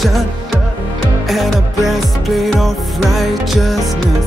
salvation and a breastplate of righteousness.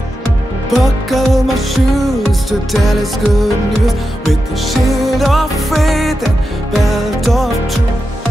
Buckle my shoes to tell His good news with the shield of faith and belt of truth.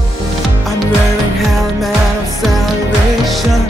I'm wearing helmet of salvation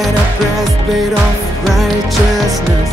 and a breastplate of righteousness.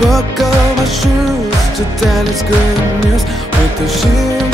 Buckle my shoes to tell His good news with the shield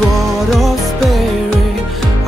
sword of spirit?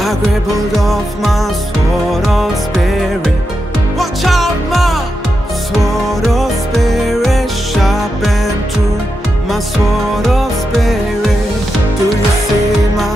I grab hold of my sword of spirit. Watch out, my sword of spirit, sharp and true. My sword of spirit. Do you see my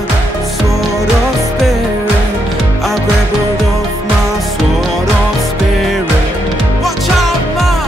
sword of spirit? I grab hold of my sword of spirit. Watch out, my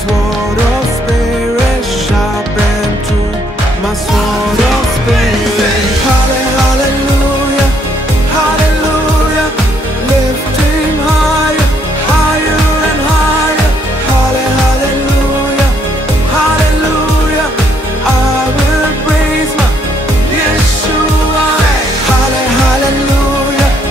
sword of spirit, sharp and true. My sword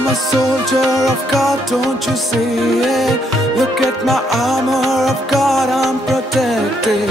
I'm a soldier of God, don't you see it? Look at my armor of God, I'm protected.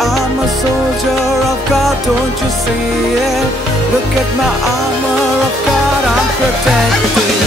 I'm a soldier of God, don't you see it? Look at my armor of God, I'm protected.